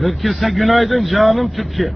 Herkese günaydın canım Türkiye.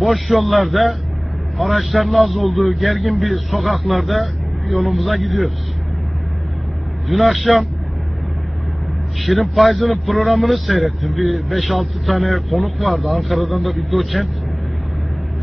Boş yollarda, araçların az olduğu gergin bir sokaklarda yolumuza gidiyoruz. Dün akşam Şirin Payzı'nın programını seyrettim. Bir 5-6 tane konuk vardı. Ankara'dan da bir doçent.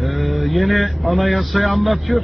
Ee, yeni anayasayı anlatıyor.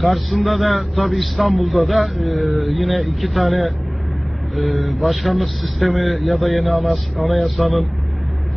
Karşısında da tabi İstanbul'da da e, yine iki tane e, başkanlık sistemi ya da yeni anas- anayasanın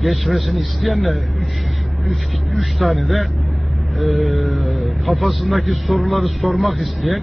geçmesini isteyenle üç, üç, üç tane de e, kafasındaki soruları sormak isteyen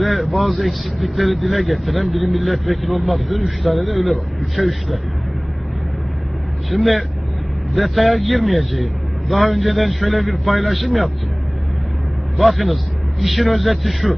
ve bazı eksiklikleri dile getiren biri milletvekili olmak üzere üç tane de öyle var. Üçe üçler. Şimdi detaya girmeyeceğim. Daha önceden şöyle bir paylaşım yaptım. Bakınız işin özeti şu.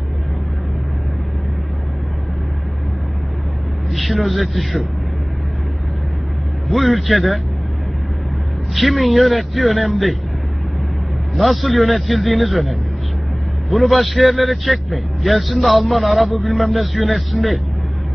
İşin özeti şu. Bu ülkede kimin yönettiği önemli değil. Nasıl yönetildiğiniz önemlidir. Bunu başka yerlere çekmeyin. Gelsin de Alman, Arabı bilmem nesi yönetsin değil.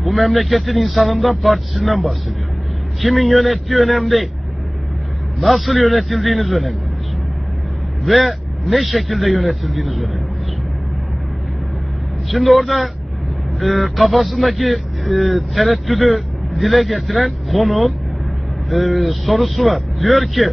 Bu memleketin insanından, partisinden bahsediyorum. Kimin yönettiği önemli değil. Nasıl yönetildiğiniz önemlidir. Ve ne şekilde yönetildiğiniz önemlidir. Şimdi orada e, kafasındaki e, tereddüdü dile getiren konuğun e, sorusu var. Diyor ki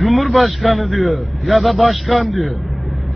Cumhurbaşkanı diyor ya da başkan diyor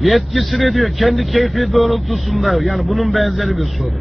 yetkisini diyor kendi keyfi doğrultusunda yani bunun benzeri bir soru.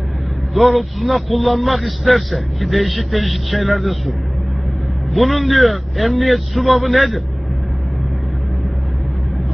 Doğrultusunda kullanmak isterse ki değişik değişik şeylerde soru. Bunun diyor emniyet subabı nedir?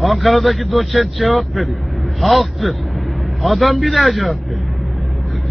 Ankara'daki doçent cevap veriyor. Halktır. Adam bir daha cevap veriyor.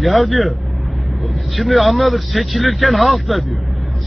Ya diyor şimdi anladık seçilirken halk da diyor.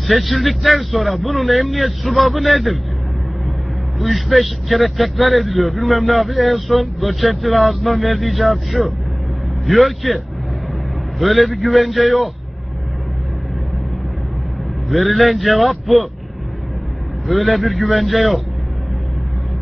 Seçildikten sonra bunun emniyet subabı nedir diyor. Bu üç beş kere tekrar ediliyor. Bilmem ne yapıyor. En son doçentin ağzından verdiği cevap şu. Diyor ki böyle bir güvence yok. Verilen cevap bu. Öyle bir güvence yok.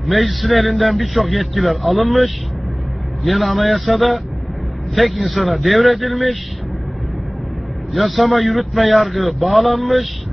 Meclisin elinden birçok yetkiler alınmış. Yeni anayasada tek insana devredilmiş. Yasama, yürütme, yargı bağlanmış.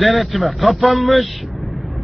Denetime kapanmış.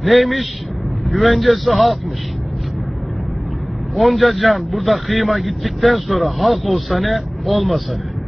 Neymiş? Güvencesi halkmış. Onca can burada kıyıma gittikten sonra halk olsa ne, olmasa ne?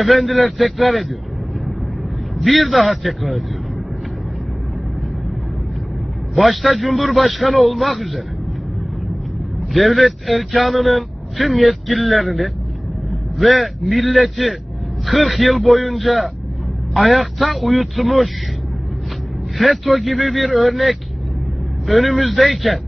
Efendiler tekrar ediyor. Bir daha tekrar ediyor. Başta Cumhurbaşkanı olmak üzere devlet erkanının tüm yetkililerini ve milleti 40 yıl boyunca ayakta uyutmuş FETÖ gibi bir örnek önümüzdeyken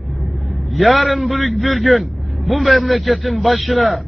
yarın bir, gün bu memleketin başına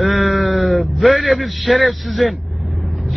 e, böyle bir şerefsizin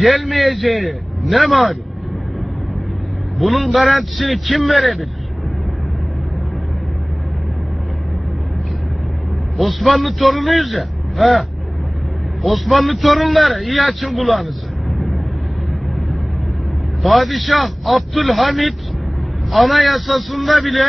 gelmeyeceği ne malum? Bunun garantisini kim verebilir? Osmanlı torunuyuz ya. Ha. Osmanlı torunları iyi açın kulağınızı. Padişah Abdülhamit anayasasında bile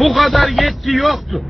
bu kadar yetki yoktu.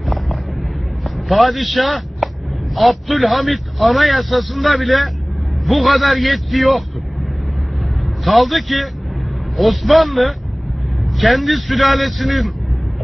Padişah Abdülhamit anayasasında bile bu kadar yetki yoktu. Kaldı ki Osmanlı kendi sülalesinin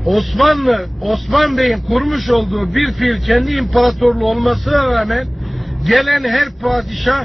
Osmanlı, Osman Bey'in kurmuş olduğu bir fiil kendi imparatorluğu olmasına rağmen gelen her padişah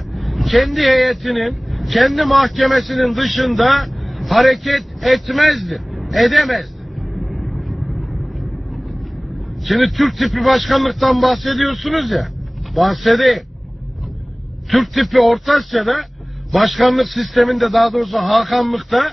kendi heyetinin, kendi mahkemesinin dışında hareket etmezdi, edemezdi. Şimdi Türk tipi başkanlıktan bahsediyorsunuz ya, bahsedeyim. Türk tipi Orta Asya'da başkanlık sisteminde daha doğrusu Hakanlıkta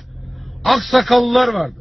aksakallılar vardı.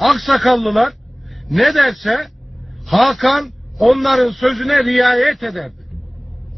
Aksakallılar ne derse Hakan onların sözüne riayet ederdi.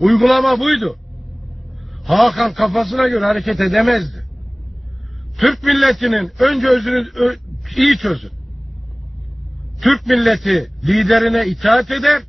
Uygulama buydu. Hakan kafasına göre hareket edemezdi. Türk milletinin önce özünü ö- iyi çözün. Türk milleti liderine itaat eder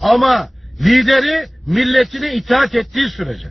ama lideri milletine itaat ettiği sürece.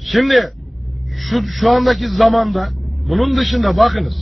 Şimdi şu, şu andaki zamanda bunun dışında bakınız.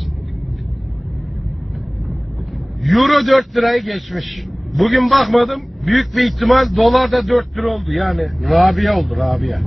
Euro 4 lirayı geçmiş. Bugün bakmadım. Büyük bir ihtimal dolar da 4 lira oldu. Yani Rabia oldu Rabia.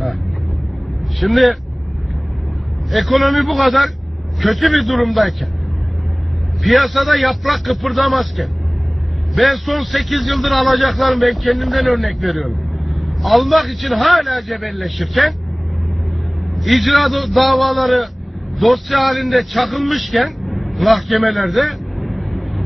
Ha. Şimdi ekonomi bu kadar kötü bir durumdayken, piyasada yaprak kıpırdamazken, ben son 8 yıldır alacaklarım ben kendimden örnek veriyorum. Almak için hala cebelleşirken, icra davaları dosya halinde çakılmışken, mahkemelerde,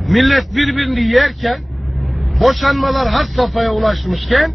millet birbirini yerken, boşanmalar had safhaya ulaşmışken,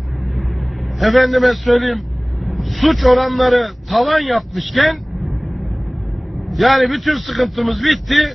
efendime söyleyeyim, suç oranları tavan yapmışken, yani bütün sıkıntımız bitti,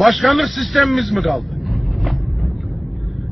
başkanlık sistemimiz mi kaldı?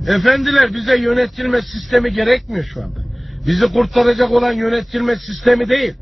Efendiler bize yönetilme sistemi gerekmiyor şu anda. Bizi kurtaracak olan yönetilme sistemi değil.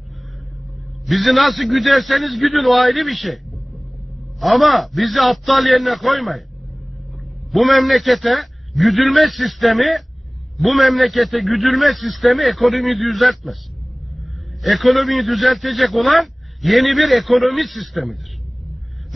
Bizi nasıl güderseniz güdün o ayrı bir şey. Ama bizi aptal yerine koymayın. Bu memlekete güdülme sistemi bu memlekete güdülme sistemi ekonomiyi düzeltmez. Ekonomiyi düzeltecek olan yeni bir ekonomi sistemidir.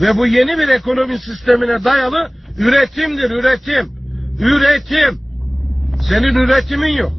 Ve bu yeni bir ekonomi sistemine dayalı üretimdir, üretim. Üretim. Senin üretimin yok.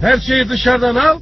Her şeyi dışarıdan al,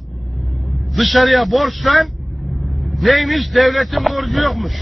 dışarıya borç ver. Neymiş? Devletin borcu yokmuş.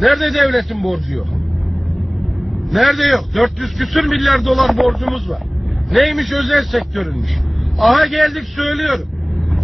Nerede devletin borcu yok? Nerede yok? 400 küsür milyar dolar borcumuz var. Neymiş özel sektörünmüş. Aha geldik söylüyorum.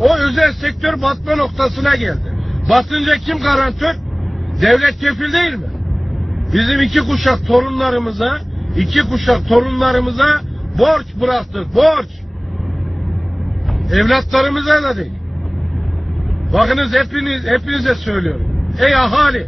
O özel sektör batma noktasına geldi. Batınca kim garantör? Devlet kefil değil mi? Bizim iki kuşak torunlarımıza, iki kuşak torunlarımıza borç bıraktık, borç. Evlatlarımıza da değil. Bakınız hepiniz, hepinize söylüyorum. Ey ahali,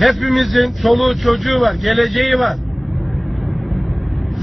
hepimizin çoluğu çocuğu var, geleceği var.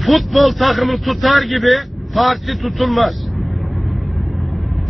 Futbol takımı tutar gibi parti tutulmaz.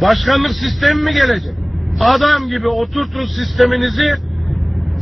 Başkanlık sistemi mi gelecek? Adam gibi oturtun sisteminizi,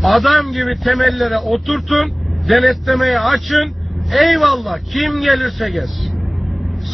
adam gibi temellere oturtun, denetlemeye açın. Eyvallah kim gelirse gelsin.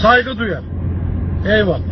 Saygı duyar. Eyvallah.